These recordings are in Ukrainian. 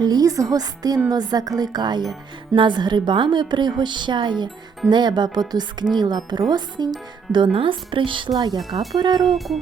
ліс гостинно закликає, нас грибами пригощає, неба потускніла просінь, до нас прийшла яка пора року?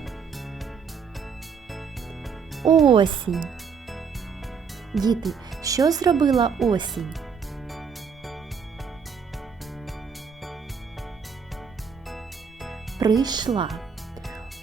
Осінь. Діти, що зробила осінь? Прийшла.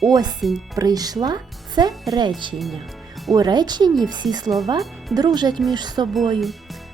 Осінь прийшла це речення. У реченні всі слова дружать між собою.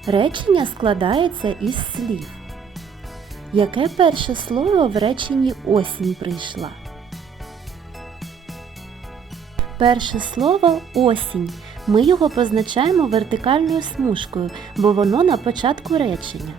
Речення складається із слів. Яке перше слово в реченні осінь прийшла? Перше слово осінь. Ми його позначаємо вертикальною смужкою, бо воно на початку речення.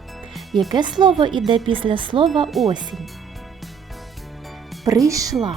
Яке слово іде після слова осінь? Прийшла.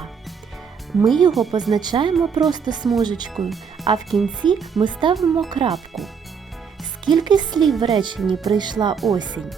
Ми його позначаємо просто смужечкою, а в кінці ми ставимо крапку. Скільки слів в реченні прийшла осінь?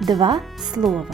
Два слова.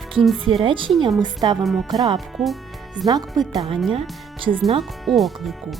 В кінці речення ми ставимо крапку, знак питання чи знак оклику.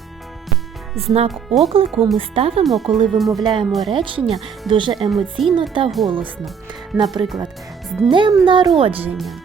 Знак оклику ми ставимо, коли вимовляємо речення дуже емоційно та голосно. Наприклад, з днем народження.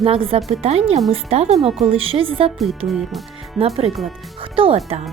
Знак запитання ми ставимо, коли щось запитуємо. Наприклад, хто там?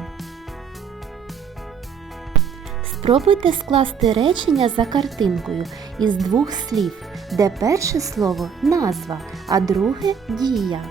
Спробуйте скласти речення за картинкою із двох слів, де перше слово назва, а друге дія.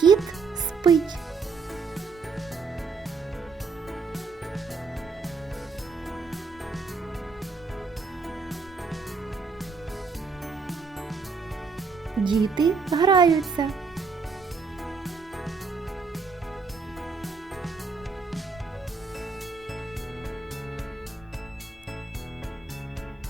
Кіт спить. Діти граються.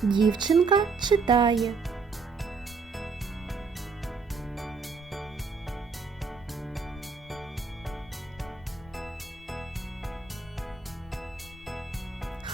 Дівчинка читає.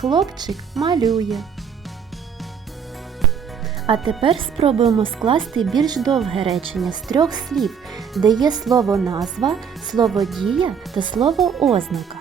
Хлопчик малює. А тепер спробуємо скласти більш довге речення з трьох слів, де є слово назва, слово дія та слово ознака.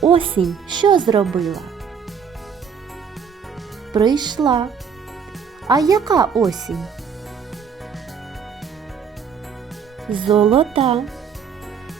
Осінь що зробила? Прийшла. А яка осінь? Золота.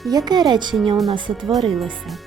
Яке речення у нас утворилося?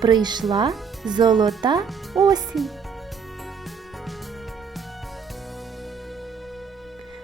Прийшла золота осінь.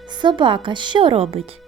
Собака що робить?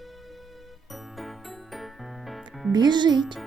Біжить.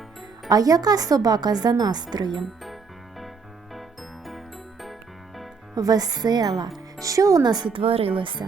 А яка собака за настроєм? Весела. Що у нас утворилося?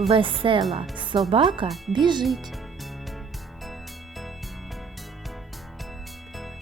Весела собака біжить.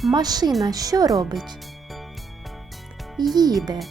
Машина що робить? Їде.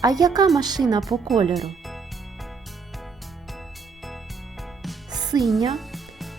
А яка машина по кольору? Синя.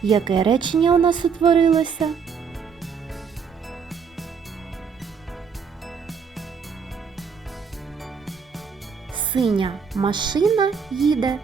Яке речення у нас утворилося? Синя машина їде.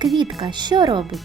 Квітка що робить?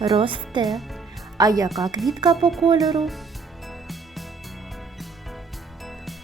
Росте. А яка квітка по кольору?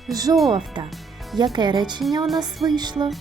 Жовта. Яке речення у нас вийшло?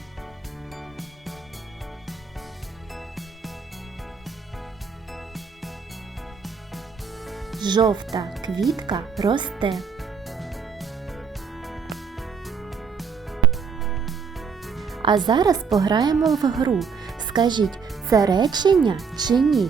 Жовта квітка росте. А зараз пограємо в гру. Скажіть, це речення чи ні?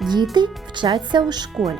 Діти вчаться у школі.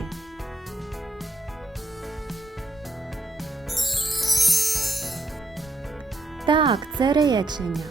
Так, це речення.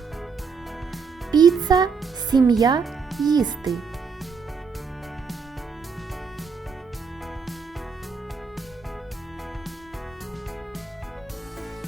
Піца, сім'я, їсти.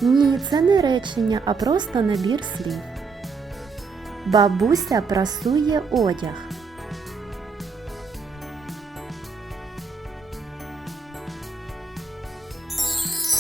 Ні, це не речення, а просто набір слів. Бабуся прасує одяг.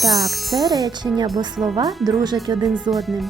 Так, це речення, бо слова дружать один з одним.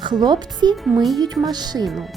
Хлопці миють машину.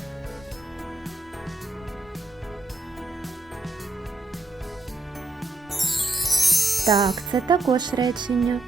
Так, це також речення.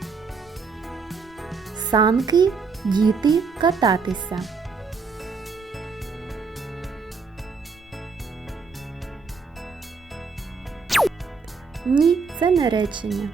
Санки діти кататися. Ні, це не речення.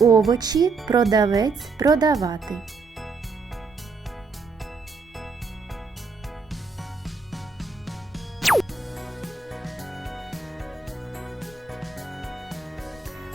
Овочі продавець продавати.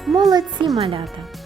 Молодці малята!